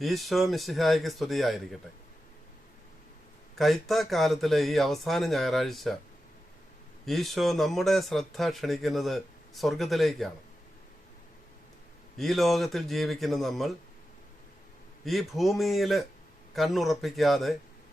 ഈശോ മിശിഹായിക്ക് സ്തുതിയായിരിക്കട്ടെ. കൈത്ത കാലത്തിലെ ഈ അവസാന ഞായറാഴ്ച ഈശോ നമ്മുടെ ശ്രദ്ധ ക്ഷണിക്കുന്നത് സ്വർഗത്തിലേക്കാണ് ഈ ലോകത്തിൽ ജീവിക്കുന്ന നമ്മൾ ഈ ഭൂമിയിൽ കണ്ണുറപ്പിക്കാതെ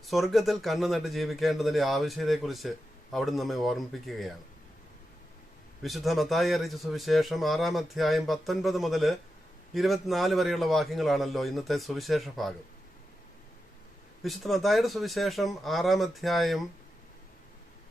സ്വർഗത്തിൽ കണ്ണു നട്ട് ജീവിക്കേണ്ടതിന്റെ ആവശ്യത്തെക്കുറിച്ച് അവിടെ നമ്മെ ഓർമ്മിപ്പിക്കുകയാണ്. വിശുദ്ധ മത്തായി അറിയിച്ച സുവിശേഷം ആറാം അധ്യായം പത്തൊൻപത് മുതൽ ഇരുപത്തിനാല് വരെയുള്ള വാക്യങ്ങളാണല്ലോ ഇന്നത്തെ സുവിശേഷ ഭാഗം. വിശുദ്ധ മത്തായിയുടെ സുവിശേഷം ആറാം അധ്യായം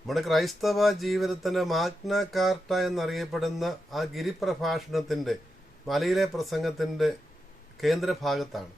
നമ്മുടെ ക്രൈസ്തവ ജീവിതത്തിന്റെ മാഗ്ന കാർട്ട എന്നറിയപ്പെടുന്ന ആ ഗിരിപ്രഭാഷണത്തിന്റെ മലയിലെ പ്രസംഗത്തിന്റെ കേന്ദ്രഭാഗത്താണ്.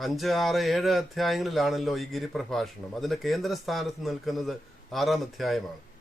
അഞ്ച് ആറ് ഏഴ് അധ്യായങ്ങളിലാണല്ലോ ഈ ഗിരിപ്രഭാഷണം. അതിന്റെ കേന്ദ്രസ്ഥാനത്ത് നിൽക്കുന്നത് ആറാം അധ്യായമാണ്.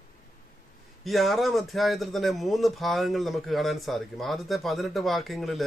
ഈ ആറാം അധ്യായത്തിൽ തന്നെ മൂന്ന് ഭാഗങ്ങൾ നമുക്ക് കാണാൻ സാധിക്കും. ആദ്യത്തെ പതിനെട്ട് വാക്യങ്ങളിൽ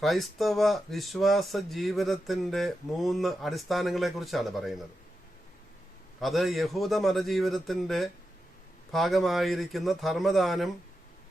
ക്രൈസ്തവ വിശ്വാസ ജീവിതത്തിന്റെ മൂന്ന് അടിസ്ഥാനങ്ങളെ കുറിച്ചാണ് പറയുന്നത്. അത് യഹൂദ മതജീവിതത്തിന്റെ ഭാഗമായിരിക്കുന്ന ധർമ്മദാനം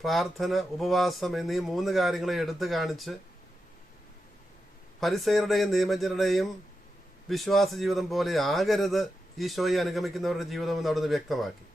പ്രാർത്ഥന ഉപവാസം എന്നീ മൂന്ന് കാര്യങ്ങളെ എടുത്തു കാണിച്ച് പരിസയരുടെയും നിയമജരുടെയും വിശ്വാസ ജീവിതം പോലെ ആകരുത് ഈശോയെ അനുഗമിക്കുന്നവരുടെ ജീവിതമെന്ന് അവിടുന്ന് വ്യക്തമാക്കി.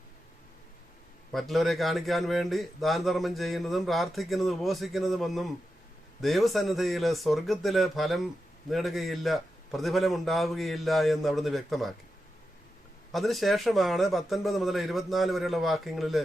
മറ്റുള്ളവരെ കാണിക്കാൻ വേണ്ടി ദാനധർമ്മം ചെയ്യുന്നതും പ്രാർത്ഥിക്കുന്നതും ഉപവസിക്കുന്നതുമൊന്നും ദൈവസന്നിധിയിൽ സ്വർഗത്തിൽ ഫലം നേടുകയില്ല പ്രതിഫലം ഉണ്ടാവുകയില്ല എന്ന് അവിടുന്ന് വ്യക്തമാക്കി. അതിനുശേഷമാണ് പത്തൊൻപത് മുതൽ ഇരുപത്തിനാല് വരെയുള്ള വാക്യങ്ങളിൽ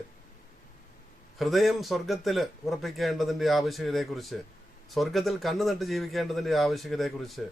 ഹൃദയം സ്വർഗത്തിൽ ഉറപ്പിക്കേണ്ടതിന്റെ ആവശ്യകതയെക്കുറിച്ച് സ്വർഗത്തിൽ കണ്ണു നട്ട് ജീവിക്കേണ്ടതിന്റെ ആവശ്യകതയെക്കുറിച്ച്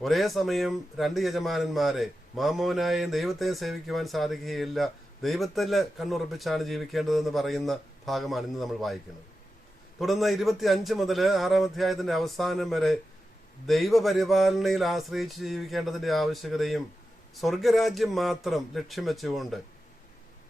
ഒരേ സമയം രണ്ട് യജമാനന്മാരെ മാമോനായും ദൈവത്തെയും സേവിക്കുവാൻ സാധിക്കുകയില്ല ദൈവത്തിൽ കണ്ണുറപ്പിച്ചാണ് ജീവിക്കേണ്ടതെന്ന് പറയുന്ന ഭാഗമാണ് ഇന്ന് നമ്മൾ വായിക്കുന്നത്. തുടർന്ന് ഇരുപത്തി അഞ്ച് മുതൽ ആറാം അധ്യായത്തിന്റെ അവസാനം വരെ ദൈവപരിപാലനയിൽ ആശ്രയിച്ച് ജീവിക്കേണ്ടതിന്റെ ആവശ്യകതയും സ്വർഗരാജ്യം മാത്രം ലക്ഷ്യം വെച്ചുകൊണ്ട്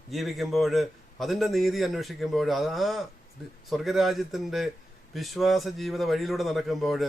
ജീവിക്കുമ്പോൾ അതിന്റെ നീതി അന്വേഷിക്കുമ്പോൾ ആ സ്വർഗരാജ്യത്തിന്റെ വിശ്വാസ ജീവിത വഴിയിലൂടെ നടക്കുമ്പോൾ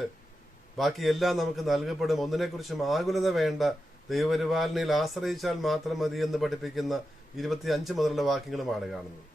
ബാക്കി എല്ലാം നമുക്ക് നൽകപ്പെടും. ഒന്നിനെക്കുറിച്ചും ആകുലത വേണ്ട ദൈവപരിപാലനയിൽ ആശ്രയിച്ചാൽ മാത്രം മതി എന്ന് പഠിപ്പിക്കുന്ന ഇരുപത്തി അഞ്ച് മുതലുള്ള വാക്യങ്ങളുമാണ് കാണുന്നത്.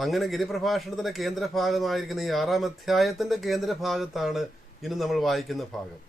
അങ്ങനെ ഗിരിപ്രഭാഷണത്തിന്റെ കേന്ദ്രഭാഗമായിരിക്കുന്ന ഈ ആറാം അധ്യായത്തിന്റെ കേന്ദ്രഭാഗത്താണ് ഇന്ന് നമ്മൾ വായിക്കുന്ന ഭാഗം.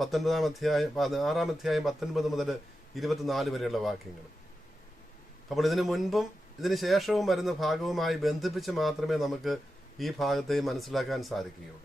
പത്തൊൻപതാം അധ്യായം ആറാം അധ്യായം പത്തൊൻപത് മുതൽ ഇരുപത്തിനാല് വരെയുള്ള വാക്യങ്ങൾ. അപ്പോൾ ഇതിനു മുൻപും ഇതിനു ശേഷവും വരുന്ന ഭാഗവുമായി ബന്ധിപ്പിച്ച് മാത്രമേ നമുക്ക് ഈ ഭാഗത്തെ മനസ്സിലാക്കാൻ സാധിക്കുകയുള്ളൂ.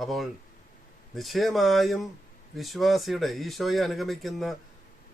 അപ്പോൾ നിശ്ചയമായും വിശ്വാസിയുടെ ഈശോയെ അനുഗമിക്കുന്ന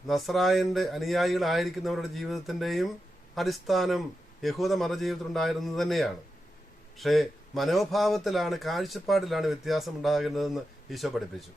നസ്രായന്റെ അനുയായികളായിരിക്കുന്നവരുടെ ജീവിതത്തിന്റെയും അടിസ്ഥാനം യഹൂദ മതജീവിതത്തിലുണ്ടായിരുന്നത് തന്നെയാണ്. പക്ഷേ മനോഭാവത്തിലാണ് കാഴ്ചപ്പാടിലാണ് വ്യത്യാസം ഉണ്ടാകേണ്ടതെന്ന് ഈശോ പഠിപ്പിച്ചു.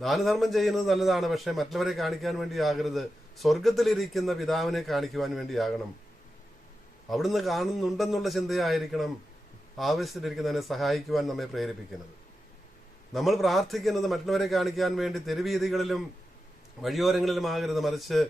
ദാനധർമ്മം ചെയ്യുന്നത് നല്ലതാണ് പക്ഷെ മറ്റുള്ളവരെ കാണിക്കാൻ വേണ്ടിയാകരുത്. സ്വർഗത്തിലിരിക്കുന്ന പിതാവിനെ കാണിക്കുവാൻ വേണ്ടിയാകണം. അവിടുന്ന് കാണുന്നുണ്ടെന്നുള്ള ചിന്തയായിരിക്കണം ആവശ്യത്തിലിരിക്കുന്നതിനെ സഹായിക്കുവാൻ നമ്മെ പ്രേരിപ്പിക്കുന്നത്. നമ്മൾ പ്രാർത്ഥിക്കുന്നത് മറ്റുള്ളവരെ കാണിക്കാൻ വേണ്ടി തെരുവീതികളിലും വഴിയോരങ്ങളിലും ആകരുത്. മറിച്ച്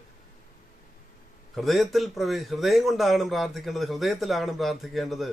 ഹൃദയത്തിൽ പ്രവേ ഹൃദയം കൊണ്ടാകണം പ്രാർത്ഥിക്കേണ്ടത് ഹൃദയത്തിലാകണം പ്രാർത്ഥിക്കേണ്ടത്.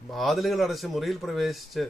വാതിലുകൾ അടച്ച് മുറിയിൽ പ്രവേശിച്ച്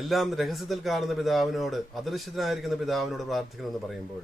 എല്ലാം രഹസ്യത്തിൽ കാണുന്ന പിതാവിനോട് അദൃശ്യത്തിനായിരിക്കുന്ന പിതാവിനോട് പ്രാർത്ഥിക്കണമെന്ന് പറയുമ്പോൾ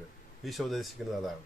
ഈശോ ഉദ്ദേശിക്കുന്നത് അതാണ്.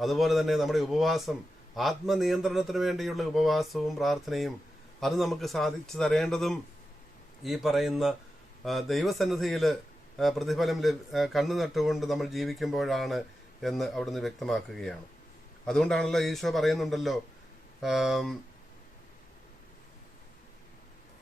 അതുപോലെ തന്നെ നമ്മുടെ ഉപവാസം ആത്മനിയന്ത്രണത്തിന് വേണ്ടിയുള്ള ഉപവാസവും പ്രാർത്ഥനയും അത് നമുക്ക് സാധിച്ചു തരേണ്ടതും ഈ പറയുന്ന ദൈവസന്നിധിയിൽ പ്രതിഫലം കണ്ണു നട്ടുകൊണ്ട് നമ്മൾ ജീവിക്കുമ്പോഴാണ് എന്ന് അവിടുന്ന് വ്യക്തമാക്കുകയാണ്. അതുകൊണ്ടാണല്ലോ ഈശോ പറയുന്നുണ്ടല്ലോ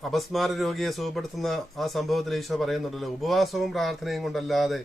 അപസ്മാര രോഗിയെ സുഖപ്പെടുത്തുന്ന ആ സംഭവത്തിൽ ഈശോ പറയുന്നുണ്ടല്ലോ ഉപവാസവും പ്രാർത്ഥനയും കൊണ്ടല്ലാതെ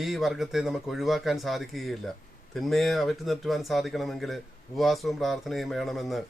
ഈ വർഗത്തെ നമുക്ക് ഒഴിവാക്കാൻ സാധിക്കുകയില്ല. തിന്മയെ അവറ്റി നിർത്തുവാൻ സാധിക്കണമെങ്കിൽ ഉപവാസവും പ്രാർത്ഥനയും വേണമെന്ന്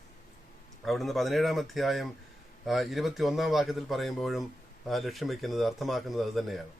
അവിടുന്ന് പതിനേഴാം അധ്യായം ഇരുപത്തി ഒന്നാം വാക്യത്തിൽ പറയുമ്പോഴും ലക്ഷ്യം വയ്ക്കുന്നത് അർത്ഥമാക്കുന്നത് അത് തന്നെയാണ്.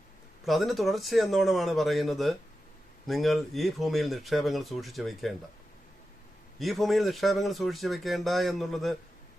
അപ്പോൾ അതിന് തുടർച്ച എന്നോണമാണ് പറയുന്നത് നിങ്ങൾ ഈ ഭൂമിയിൽ നിക്ഷേപങ്ങൾ സൂക്ഷിച്ചു വയ്ക്കേണ്ട. ഈ ഭൂമിയിൽ നിക്ഷേപങ്ങൾ സൂക്ഷിച്ചു വെക്കേണ്ട എന്നുള്ളത്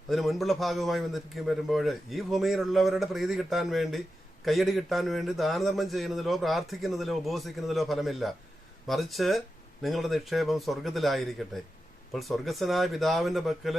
അതിന് മുൻപുള്ള ഭാഗവുമായി ബന്ധിപ്പിക്കും വരുമ്പോൾ ഈ ഭൂമിയിലുള്ളവരുടെ പ്രീതി കിട്ടാൻ വേണ്ടി കയ്യടി കിട്ടാൻ വേണ്ടി ദാനധർമ്മം ചെയ്യുന്നതിലോ പ്രാർത്ഥിക്കുന്നതിലോ ഉപവസിക്കുന്നതിലോ ഫലമില്ല. മറിച്ച് നിങ്ങളുടെ നിക്ഷേപം സ്വർഗത്തിലായിരിക്കട്ടെ അപ്പോൾ സ്വർഗസ്വനായ പിതാവിന്റെ പക്കൽ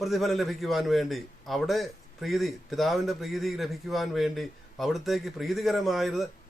പ്രതിഫലം ലഭിക്കുവാൻ വേണ്ടി അവിടെ പ്രീതി പിതാവിന്റെ പ്രീതി ലഭിക്കുവാൻ വേണ്ടി അവിടത്തേക്ക് പ്രീതികരമായ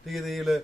രീതിയിൽ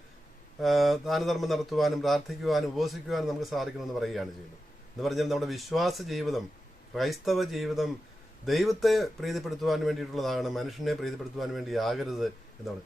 ദാനധർമ്മം നടത്തുവാനും പ്രാർത്ഥിക്കുവാനും ഉപവസിക്കുവാനും നമുക്ക് സാധിക്കണമെന്ന് പറയുകയാണ് ചെയ്യുന്നത്. എന്ന് പറഞ്ഞാൽ നമ്മുടെ വിശ്വാസ ജീവിതം ക്രൈസ്തവ ജീവിതം ദൈവത്തെ പ്രീതിപ്പെടുത്തുവാൻ വേണ്ടിയിട്ടുള്ളതാണ് മനുഷ്യനെ പ്രീതിപ്പെടുത്തുവാൻ വേണ്ടി ആകരുത് എന്നാണ്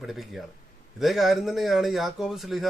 പഠിപ്പിക്കുകയാണ്. ഇതേ കാര്യം തന്നെയാണ് യാക്കോബ് സ്ലിഹ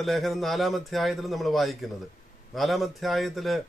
ലേഖനം നാലാം അധ്യായത്തിൽ നമ്മൾ വായിക്കുന്നത്. നാലാം അധ്യായത്തിൽ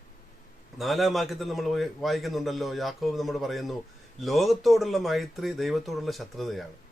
നാലാം വാക്യത്തിൽ നമ്മൾ വായി- വായിക്കുന്നുണ്ടല്ലോ യാക്കോബ് നമ്മോട് പറയുന്നു ലോകത്തോടുള്ള മൈത്രി ദൈവത്തോടുള്ള ശത്രുതയാണ്.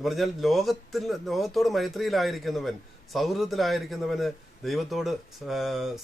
എന്ന് പറഞ്ഞാൽ ലോകത്തിൽ ലോകത്തോട് മൈത്രിയിലായിരിക്കുന്നവൻ സൗഹൃദത്തിലായിരിക്കുന്നവന് ദൈവത്തോട്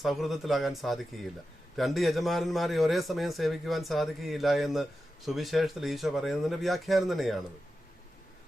സൗഹൃദത്തിലാകാൻ സാധിക്കുകയില്ല. രണ്ട് യജമാനന്മാരെ ഒരേ സമയം സേവിക്കുവാൻ സാധിക്കുകയില്ല എന്ന് സുവിശേഷത്തിൽ ഈശോ പറയുന്നതിന്റെ വ്യാഖ്യാനം തന്നെയാണത്.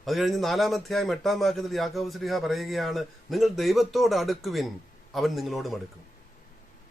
അത് കഴിഞ്ഞ് നാലാം അധ്യായം എട്ടാം വാക്യത്തിൽ യാക്കോബ് ശ്രീഹ പറയുകയാണ് നിങ്ങൾ ദൈവത്തോട് അടുക്കുവിൻ അവൻ നിങ്ങളോടും അടുക്കും.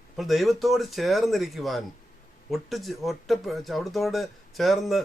അപ്പോൾ ദൈവത്തോട് ചേർന്നിരിക്കുവാൻ ഒട്ട് ഒറ്റ അവിടത്തോട് ചേർന്ന്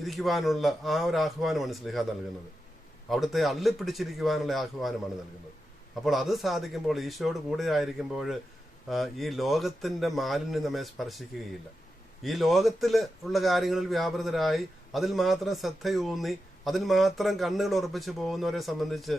ഇരിക്കുവാനുള്ള ആ ഒരു ആഹ്വാനമാണ് സ്ലിഹ നൽകുന്നത്. അവിടുത്തെ അള്ളിപ്പിടിച്ചിരിക്കുവാനുള്ള ആഹ്വാനമാണ് നൽകുന്നത്. അപ്പോൾ അത് സാധിക്കുമ്പോൾ ഈശോയോട് കൂടെ ആയിരിക്കുമ്പോൾ ഈ ലോകത്തിന്റെ മാലിന്യം നമ്മെ സ്പർശിക്കുകയില്ല. ഈ ലോകത്തിൽ ഉള്ള കാര്യങ്ങളിൽ വ്യാപൃതരായി അതിൽ മാത്രം ശ്രദ്ധയൂന്നി അതിൽ മാത്രം കണ്ണുകൾ ഉറപ്പിച്ചു പോകുന്നവരെ സംബന്ധിച്ച്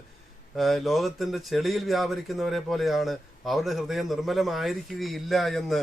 ലോകത്തിന്റെ ചെളിയിൽ വ്യാപരിക്കുന്നവരെ പോലെയാണ് അവരുടെ ഹൃദയം നിർമ്മലമായിരിക്കുകയില്ല എന്ന്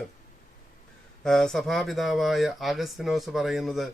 സഭാപിതാവായ ആഗസ്തിനോസ് പറയുന്നത്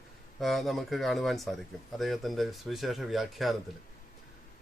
നമുക്ക് കാണുവാൻ സാധിക്കും അദ്ദേഹത്തിന്റെ സുവിശേഷ വ്യാഖ്യാനത്തിൽ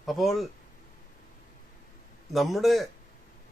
അപ്പോൾ നമ്മുടെ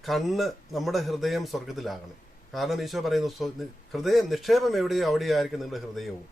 കണ്ണ് നമ്മുടെ ഹൃദയം സ്വർഗത്തിലാകണം കാരണം ഈശോ പറയുന്നു ഹൃദയം നിക്ഷേപം എവിടെയോ അവിടെയായിരിക്കും നിങ്ങളുടെ ഹൃദയവും.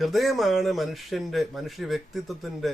ഹൃദയമാണ് മനുഷ്യന്റെ മനുഷ്യ വ്യക്തിത്വത്തിന്റെ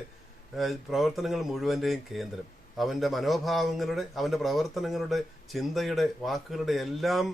പ്രവർത്തനങ്ങൾ മുഴുവന്റെയും കേന്ദ്രം. അവന്റെ മനോഭാവങ്ങളുടെ അവന്റെ പ്രവർത്തനങ്ങളുടെ ചിന്തയുടെ വാക്കുകളുടെ എല്ലാം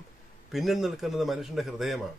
പിന്നിൽ നിൽക്കുന്നത് മനുഷ്യന്റെ ഹൃദയമാണ്.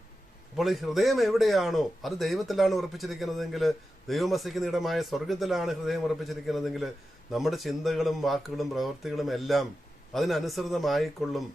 അപ്പോൾ ഈ ഹൃദയം എവിടെയാണോ അത് ദൈവത്തിലാണ് ഉറപ്പിച്ചിരിക്കുന്നതെങ്കിൽ ദൈവം വസിക്കുന്ന ഇടമായ സ്വർഗത്തിലാണ് ഹൃദയം ഉറപ്പിച്ചിരിക്കുന്നതെങ്കിൽ നമ്മുടെ ചിന്തകളും വാക്കുകളും പ്രവൃത്തികളും എല്ലാം അതിനനുസൃതമായിക്കൊള്ളും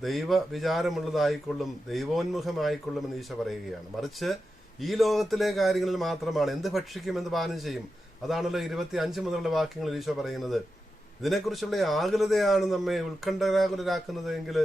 ദൈവ വിചാരമുള്ളതായിക്കൊള്ളും ദൈവോന്മുഖമായിക്കൊള്ളും എന്ന് ഈശോ പറയുകയാണ്. മറിച്ച് ഈ ലോകത്തിലെ കാര്യങ്ങളിൽ മാത്രമാണ് എന്ത് ഭക്ഷിക്കും എന്ത് പാനം ചെയ്യും അതാണല്ലോ ഇരുപത്തി അഞ്ച് മുതലുള്ള വാക്യങ്ങൾ ഈശോ പറയുന്നത്. ഇതിനെക്കുറിച്ചുള്ള ആകുലതയാണ് നമ്മെ ഉത്കണ്ഠരാകുലരാക്കുന്നത് എങ്കിൽ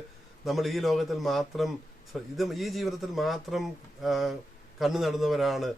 നമ്മൾ ഈ ലോകത്തിൽ മാത്രം ഇത് ഈ ജീവിതത്തിൽ മാത്രം കണ്ണു നടുന്നവരാണ്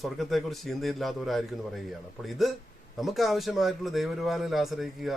സ്വർഗത്തെക്കുറിച്ച് ചിന്തയില്ലാത്തവരായിരിക്കും എന്ന് പറയുകയാണ്. അപ്പോൾ ഇത് നമുക്ക് ആവശ്യമായിട്ടുള്ള ദൈവരുവാനിൽ ആശ്രയിക്കുക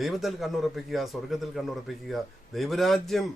ദൈവത്തിൽ കണ്ണുറപ്പിക്കുക സ്വർഗത്തിൽ കണ്ണുറപ്പിക്കുക ദൈവരാജ്യം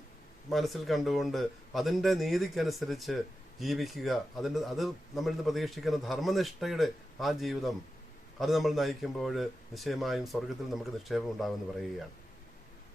മനസ്സിൽ കണ്ടുകൊണ്ട് അതിന്റെ നീതിക്കനുസരിച്ച് ജീവിക്കുക. അതിന്റെ അത് നമ്മൾ ഇന്ന് പ്രതീക്ഷിക്കുന്ന ധർമ്മനിഷ്ഠയുടെ ആ ജീവിതം അത് നമ്മൾ നയിക്കുമ്പോൾ നിശ്ചയമായും സ്വർഗത്തിൽ നമുക്ക് നിക്ഷേപം ഉണ്ടാകുമെന്ന് പറയുകയാണ്.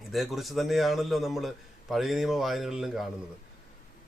ഇതേക്കുറിച്ച് തന്നെയാണല്ലോ നമ്മൾ പഴയ നിയമ വായനകളിലും കാണുന്നത്.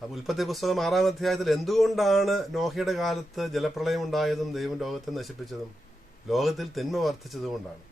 അപ്പൊ ഉൽപ്പത്തി പുസ്തകം ആറാം അധ്യായത്തിൽ എന്തുകൊണ്ടാണ് നോഹയുടെ കാലത്ത് ജലപ്രളയം ഉണ്ടായതും ദൈവം ലോകത്തെ നശിപ്പിച്ചതും ലോകത്തിൽ തിന്മ വർദ്ധിച്ചതുകൊണ്ടാണ്?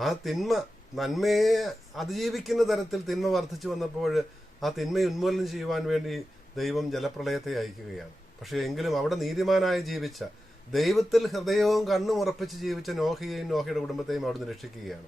ആ തിന്മ നന്മയെ അതിജീവിക്കുന്ന തരത്തിൽ തിന്മ വർദ്ധിച്ചു വന്നപ്പോൾ ആ തിന്മയെ ഉന്മൂലനം ചെയ്യുവാൻ വേണ്ടി ദൈവം ജലപ്രളയത്തെ അയക്കുകയാണ്. പക്ഷേ എങ്കിലും അവിടെ നീതിമാനായി ജീവിച്ച ദൈവത്തിൽ ഹൃദയവും കണ്ണും ഉറപ്പിച്ച് ജീവിച്ച നോഹയെയും നോഹയുടെ കുടുംബത്തെയും അവിടുന്ന് രക്ഷിക്കുകയാണ്.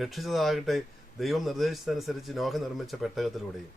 രക്ഷിച്ചതാകട്ടെ ദൈവം നിർദ്ദേശിച്ചതനുസരിച്ച് നോഹ നിർമ്മിച്ച പെട്ടകത്തിലൂടെയും.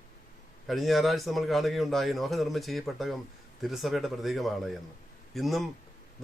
കഴിഞ്ഞ ഞായറാഴ്ച നമ്മൾ കാണുകയുണ്ടായി നോഹ നിർമ്മിച്ച ഈ പെട്ടകം തിരുസഭയുടെ പ്രതീകമാണ് എന്ന്. ഇന്നും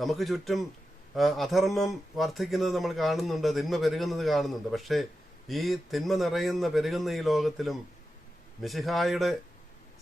നമുക്ക് ചുറ്റും അധർമ്മം വർദ്ധിക്കുന്നത് നമ്മൾ കാണുന്നുണ്ട് തിന്മ പെരുകുന്നത് കാണുന്നുണ്ട്. പക്ഷേ ഈ തിന്മ നിറയുന്ന പെരുകുന്ന ഈ ലോകത്തിലും മിശിഹായുടെ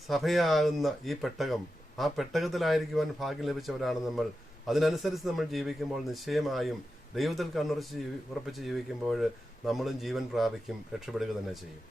സഭയാകുന്ന ഈ പെട്ടകം ആ പെട്ടകത്തിലായിരിക്കുവാൻ ഭാഗ്യം ലഭിച്ചവരാണ് നമ്മൾ. അതിനനുസരിച്ച് നമ്മൾ ജീവിക്കുമ്പോൾ നിശ്ചയമായും ദൈവത്തിൽ കണ്ണുറച്ച് ഉറപ്പിച്ച് ജീവിക്കുമ്പോൾ നമ്മളും ജീവൻ പ്രാപിക്കും രക്ഷപ്പെടുക തന്നെ ചെയ്യും.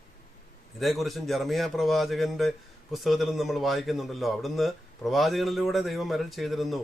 ഇതേക്കുറിച്ചും ജർമിയ പ്രവാചകന്റെ പുസ്തകത്തിലും നമ്മൾ വായിക്കുന്നുണ്ടല്ലോ. അവിടുന്ന് പ്രവാചകനിലൂടെ ദൈവം അരൾ ചെയ്തിരുന്നു.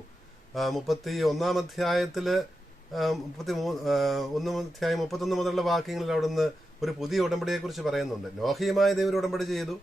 മുപ്പത്തി ഒന്നാം അധ്യായത്തിൽ മുപ്പത്തി മൂന്ന് ഒന്ന് അധ്യായം മുപ്പത്തൊന്ന് മുതലുള്ള വാക്യങ്ങളിൽ അവിടുന്ന് ഒരു പുതിയ ഉടമ്പടിയെക്കുറിച്ച് പറയുന്നുണ്ട്. ലോഹിയുമായ ദൈവം ഉടമ്പടി ചെയ്തു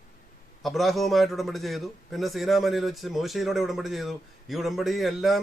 അബ്രാഹവുമായിട്ട് ഉടമ്പടി ചെയ്തു പിന്നെ സീനാമലയിൽ വെച്ച് മോശയിലൂടെ ഉടമ്പടി ചെയ്തു. ഈ ഉടമ്പടി എല്ലാം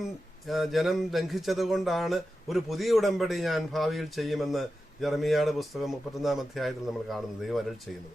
ജനം ലംഘിച്ചതുകൊണ്ടാണ് ഒരു പുതിയ ഉടമ്പടി ഞാൻ ഭാവിയിൽ ചെയ്യുമെന്ന് ജെറമിയയുടെ പുസ്തകം മുപ്പത്തൊന്നാം അധ്യായത്തിൽ നമ്മൾ കാണുന്നത് ദൈവം അരൾ ചെയ്യുന്നത്.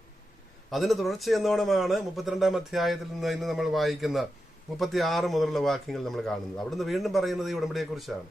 അതിന് തുടർച്ചയെന്നോണമാണ് മുപ്പത്തിരണ്ടാം അധ്യായത്തിൽ നിന്ന് ഇന്ന് നമ്മൾ വായിക്കുന്ന മുപ്പത്തി ആറ് മുതലുള്ള വാക്യങ്ങൾ നമ്മൾ കാണുന്നത്. അവിടുന്ന് വീണ്ടും പറയുന്നത് ഈ ഉടമ്പടിയെക്കുറിച്ചാണ്.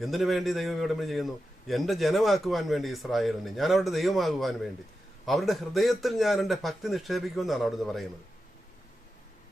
എന്തിനു വേണ്ടി ദൈവം ഈ ഉടമ്പടി ചെയ്യുന്നു? എന്റെ ജനമാക്കുവാൻ വേണ്ടി ഇസ്രായേലിനെ ഞാൻ അവരുടെ ദൈവമാകുവാൻ വേണ്ടി. അവരുടെ ഹൃദയത്തിൽ ഞാൻ എന്റെ ഭക്തി നിക്ഷേപിക്കുമെന്നാണ് അവിടുന്ന് പറയുന്നത്.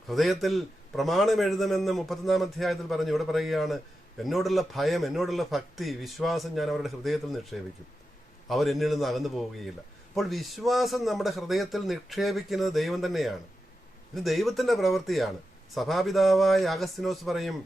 ഹൃദയത്തിൽ പ്രമാണം എഴുതുമെന്ന് മുപ്പത്തൊന്നാം അധ്യായത്തിൽ പറഞ്ഞു. ഇവിടെ പറയുകയാണ് എന്നോടുള്ള ഭയം എന്നോടുള്ള ഭക്തി വിശ്വാസം ഞാൻ അവരുടെ ഹൃദയത്തിൽ നിക്ഷേപിക്കും. അവർ എന്നിൽ നിന്ന് അകന്നു പോവുകയില്ല. അപ്പോൾ വിശ്വാസം നമ്മുടെ ഹൃദയത്തിൽ നിക്ഷേപിക്കുന്നത് ദൈവം തന്നെയാണ്. ഇത് ദൈവത്തിന്റെ പ്രവൃത്തിയാണ്. സഭാപിതാവായ അഗസ്റ്റിനോസ് പറയും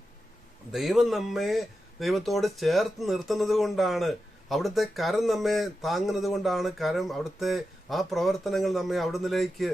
ദൈവം നമ്മെ ദൈവത്തോട് ചേർത്ത് നിർത്തുന്നത് കൊണ്ടാണ് അവിടുത്തെ കരം നമ്മെ താങ്ങുന്നത് കൊണ്ടാണ് കരം അവിടുത്തെ ആ പ്രവർത്തനങ്ങൾ നമ്മെ അവിടുന്നിലേക്ക്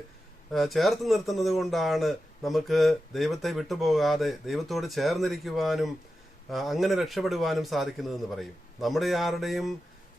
ചേർത്ത് നിർത്തുന്നത് കൊണ്ടാണ് നമുക്ക് ദൈവത്തെ വിട്ടുപോകാതെ ദൈവത്തോട് ചേർന്നിരിക്കുവാനും അങ്ങനെ രക്ഷപ്പെടുവാനും സാധിക്കുന്നതെന്ന് പറയും. നമ്മുടെ ആരുടെയും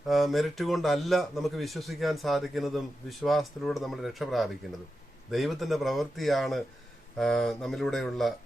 മെറിറ്റ് കൊണ്ടല്ല നമുക്ക് വിശ്വസിക്കാൻ സാധിക്കുന്നതും വിശ്വാസത്തിലൂടെ നമ്മൾ രക്ഷ പ്രാപിക്കുന്നതും. ദൈവത്തിന്റെ പ്രവൃത്തിയാണ് നമ്മിലൂടെയുള്ള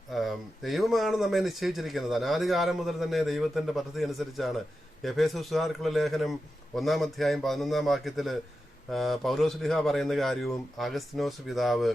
ദൈവമാണ് നമ്മെ നിശ്ചയിച്ചിരിക്കുന്നത്. അനാദികാലം മുതൽ തന്നെ ദൈവത്തിന്റെ പദ്ധതി അനുസരിച്ചാണ്. എഫേസുകാർക്കുള്ള ലേഖനം ഒന്നാം അധ്യായം പതിനൊന്നാം വാക്യത്തിൽ പൗലോസ് പൗലോസ്ലിഹ പറയുന്ന കാര്യവും ആഗസ്റ്റിനോസ് പിതാവ്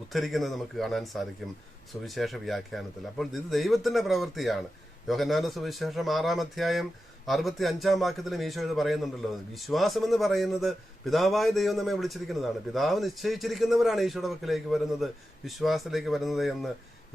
ഉദ്ധരിക്കുന്നത് നമുക്ക് കാണാൻ സാധിക്കും സുവിശേഷ വ്യാഖ്യാനത്തിൽ. അപ്പോൾ ഇത് ദൈവത്തിന്റെ പ്രവൃത്തിയാണ്. യോഹന്നാന്റെ സുവിശേഷം ആറാം അധ്യായം അറുപത്തി അഞ്ചാം വാക്യത്തിലും ഈശോ ഇത് പറയുന്നുണ്ടല്ലോ. വിശ്വാസം എന്ന് പറയുന്നത് പിതാവായ ദൈവം നമ്മെ വിളിച്ചിരിക്കുന്നതാണ്. പിതാവ് നിശ്ചയിച്ചിരിക്കുന്നവരാണ് ഈശോയുടെ പക്കലേക്ക് വരുന്നത് വിശ്വാസത്തിലേക്ക് വരുന്നത് എന്ന്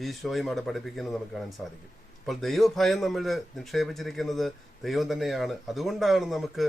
ഈശോയും അവിടെ പഠിപ്പിക്കുന്നത് നമുക്ക് കാണാൻ സാധിക്കും. അപ്പോൾ ദൈവഭയം നമ്മൾ നിക്ഷേപിച്ചിരിക്കുന്നത് ദൈവം തന്നെയാണ്. അതുകൊണ്ടാണ് നമുക്ക്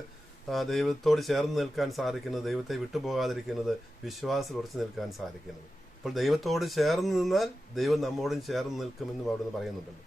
ദൈവത്തോട് ചേർന്ന് നിൽക്കാൻ സാധിക്കുന്നത് ദൈവത്തെ വിട്ടുപോകാതിരിക്കുന്നത് വിശ്വാസം ഉറച്ചു നിൽക്കാൻ സാധിക്കുന്നത്. അപ്പോൾ ദൈവത്തോട് ചേർന്ന് നിന്നാൽ ദൈവം നമ്മോടും ചേർന്ന് നിൽക്കുമെന്നും അവിടുന്ന് പറയുന്നുണ്ടല്ലോ.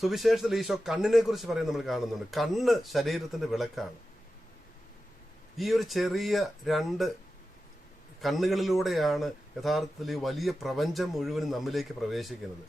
സുവിശേഷത്തിൽ ഈശോ കണ്ണിനെ കുറിച്ച് പറയാൻ നമ്മൾ കാണുന്നുണ്ട്. കണ്ണ് ശരീരത്തിന്റെ വിളക്കാണ്. ഈ ഒരു ചെറിയ രണ്ട് കണ്ണുകളിലൂടെയാണ് യഥാർത്ഥത്തിൽ ഈ വലിയ പ്രപഞ്ചം മുഴുവനും നമ്മിലേക്ക് പ്രവേശിക്കുന്നത്.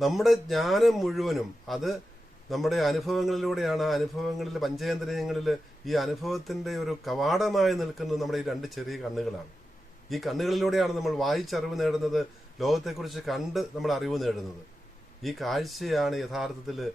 നമ്മുടെ ജ്ഞാനം മുഴുവനും അത് നമ്മുടെ അനുഭവങ്ങളിലൂടെയാണ്. ആ അനുഭവങ്ങളിൽ പഞ്ചേന്ദ്രിയങ്ങളിൽ ഈ അനുഭവത്തിന്റെ ഒരു കവാടമായി നിൽക്കുന്നത് നമ്മുടെ ഈ രണ്ട് ചെറിയ കണ്ണുകളാണ്. ഈ കണ്ണുകളിലൂടെയാണ് നമ്മൾ വായിച്ചറിവ് നേടുന്നത്. ലോകത്തെക്കുറിച്ച് കണ്ട് നമ്മൾ അറിവ് നേടുന്നത്. ഈ കാഴ്ചയാണ് യഥാർത്ഥത്തിൽ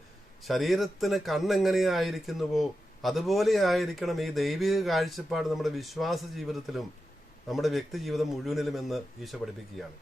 ശരീരത്തിന് കണ്ണെങ്ങനെയായിരിക്കുന്നുവോ അതുപോലെ ആയിരിക്കണം ഈ ദൈവിക കാഴ്ചപ്പാട് നമ്മുടെ വിശ്വാസ ജീവിതത്തിലും നമ്മുടെ വ്യക്തി ജീവിതം മുഴുവനിലും എന്ന് ഈശോ പഠിപ്പിക്കുകയാണ്.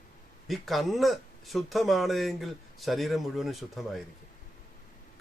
ഈ കണ്ണ് ശുദ്ധമാണ് എങ്കിൽ ശരീരം മുഴുവനും ശുദ്ധമായിരിക്കും.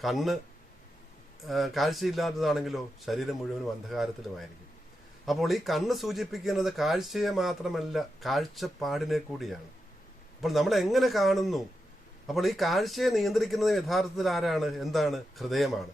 കണ്ണ് കാഴ്ചയില്ലാത്തതാണെങ്കിലോ ശരീരം മുഴുവനും അന്ധകാരത്തിലുമായിരിക്കും. അപ്പോൾ ഈ കണ്ണ് സൂചിപ്പിക്കുന്നത് കാഴ്ചയെ മാത്രമല്ല കാഴ്ചപ്പാടിനെ കൂടിയാണ്. അപ്പോൾ നമ്മൾ എങ്ങനെ കാണുന്നു? അപ്പോൾ ഈ കാഴ്ചയെ നിയന്ത്രിക്കുന്നത് യഥാർത്ഥത്തിൽ ആരാണ്? എന്താണ്? ഹൃദയമാണ്.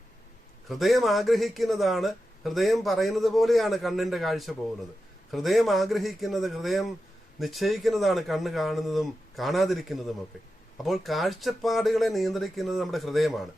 ഹൃദയം ആഗ്രഹിക്കുന്നതാണ് ഹൃദയം പറയുന്നത് പോലെയാണ് കണ്ണിന്റെ കാഴ്ച പോകുന്നത്. ഹൃദയം ആഗ്രഹിക്കുന്നത് ഹൃദയം നിശ്ചയിക്കുന്നതാണ് കണ്ണ് കാണുന്നതും കാണാതിരിക്കുന്നതും ഒക്കെ അപ്പോൾ കാഴ്ചപ്പാടുകളെ നിയന്ത്രിക്കുന്നത് നമ്മുടെ ഹൃദയമാണ്.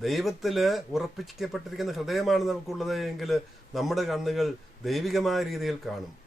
ദൈവത്തിൽ ഉറപ്പിക്കപ്പെട്ടിരിക്കുന്ന ഹൃദയമാണ് നമുക്കുള്ളത് എങ്കിൽ നമ്മുടെ കണ്ണുകൾ ദൈവികമായ രീതിയിൽ കാണും.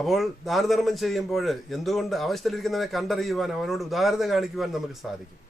അപ്പോൾ ദാനധർമ്മം ചെയ്യുമ്പോൾ എന്തുകൊണ്ട് അവസ്ഥയിലിരിക്കുന്നവനെ കണ്ടറിയുവാൻ അവനോട് ഉദാരത കാണിക്കുവാൻ നമുക്ക് സാധിക്കും.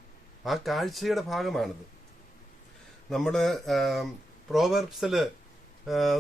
ആ കാഴ്ചയുടെ ഭാഗമാണിത്. നമ്മൾ പ്രോവർബ്സിൽ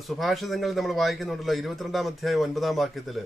സുഭാഷിതങ്ങൾ നമ്മൾ വായിക്കുന്നുണ്ടല്ലോ ഇരുപത്തിരണ്ടാം അധ്യായം ഒൻപതാം വാക്യത്തിൽ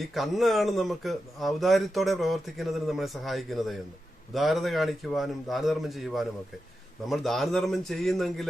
ഈ കണ്ണാണ് നമുക്ക് ഔദാര്യത്തോടെ പ്രവർത്തിക്കുന്നതിന് നമ്മളെ സഹായിക്കുന്നത് എന്ന്. ഉദാരത കാണിക്കുവാനും ദാനധർമ്മം ചെയ്യുവാനും ഒക്കെ നമ്മൾ ദാനധർമ്മം ചെയ്യുന്നെങ്കിൽ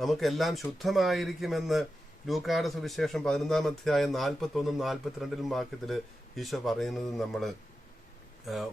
നമുക്കെല്ലാം ശുദ്ധമായിരിക്കുമെന്ന് ലൂക്കാട് സുവിശേഷം പതിനൊന്നാം അധ്യായം നാൽപ്പത്തി ഒന്നും നാൽപ്പത്തിരണ്ടിലും വാക്യത്തിൽ ഈശോ പറയുന്നത് നമ്മൾ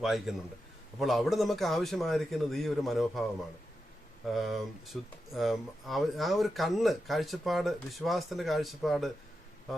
വായിക്കുന്നുണ്ട്. അപ്പോൾ അവിടെ നമുക്ക് ആവശ്യമായിരിക്കുന്നത് ഈ ഒരു മനോഭാവമാണ്. ആം, ഒരു കണ്ണ് കാഴ്ചപ്പാട് വിശ്വാസത്തിന്റെ കാഴ്ചപ്പാട്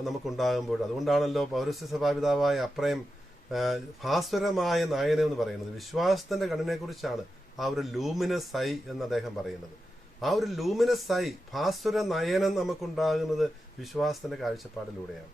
നമുക്കുണ്ടാകുമ്പോൾ അതുകൊണ്ടാണല്ലോ പൗരസ്യ സഭാപിതാവായ അപ്രയം ഭാസ്വരമായ നയനം എന്ന് പറയുന്നത്. വിശ്വാസത്തിന്റെ കണ്ണിനെ കുറിച്ചാണ് ആ ഒരു ലൂമിനസ് ഐ എന്ന് അദ്ദേഹം പറയുന്നത്. ആ ഒരു ലൂമിനസ് ആയി ഭാസ്വര നയനം നമുക്കുണ്ടാകുന്നത് വിശ്വാസത്തിന്റെ കാഴ്ചപ്പാടിലൂടെയാണ്.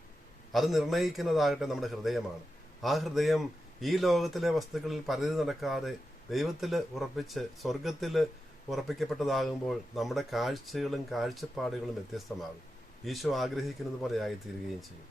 അത് നിർണയിക്കുന്നതാകട്ടെ നമ്മുടെ ഹൃദയമാണ്. ആ ഹൃദയം ഈ ലോകത്തിലെ വസ്തുക്കളിൽ പരിധി നടക്കാതെ ദൈവത്തിൽ ഉറപ്പിച്ച് സ്വർഗത്തിൽ ഉറപ്പിക്കപ്പെട്ടതാകുമ്പോൾ നമ്മുടെ കാഴ്ചകളും കാഴ്ചപ്പാടുകളും വ്യത്യസ്തമാകും. ഈശോ ആഗ്രഹിക്കുന്നത് പോലെ ആയിത്തീരുകയും ചെയ്യും.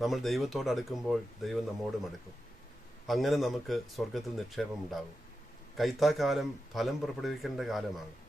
നമ്മൾ ദൈവത്തോട് അടുക്കുമ്പോൾ ദൈവം നമ്മോടും അടുക്കും. അങ്ങനെ നമുക്ക് സ്വർഗത്തിൽ നിക്ഷേപം ഉണ്ടാകും കൈത്താക്കാലം ഫലം പുറപ്പെടുവിക്കേണ്ട കാലമാണ്.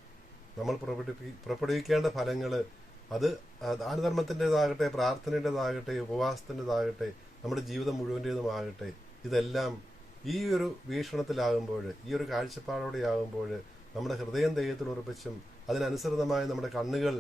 നമ്മൾ പുറപ്പെടുപ്പി പുറപ്പെടുവിക്കേണ്ട ഫലങ്ങൾ അത് ദാനധർമ്മത്തിന്റെതാകട്ടെ പ്രാർത്ഥനയുടേതാകട്ടെ ഉപവാസത്തിന്റെതാകട്ടെ നമ്മുടെ ജീവിതം മുഴുവന്റേതുമാകട്ടെ ഇതെല്ലാം ഈ ഒരു വീക്ഷണത്തിലാകുമ്പോൾ ഈ ഒരു കാഴ്ചപ്പാടോടെയാകുമ്പോൾ നമ്മുടെ ഹൃദയം ദൈവത്തിൽ ഉറപ്പിച്ചും അതിനനുസൃതമായി നമ്മുടെ കണ്ണുകൾ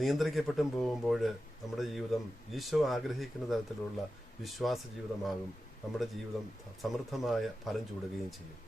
നിയന്ത്രിക്കപ്പെട്ടും പോകുമ്പോൾ നമ്മുടെ ജീവിതം ഈശോ ആഗ്രഹിക്കുന്ന തരത്തിലുള്ള വിശ്വാസ ജീവിതമാകും. നമ്മുടെ ജീവിതം സമൃദ്ധമായ ഫലം ചൂടുകയും ചെയ്യും.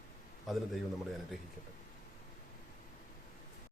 അതിന് ദൈവം നമ്മളെ അനുഗ്രഹിക്കട്ടെ.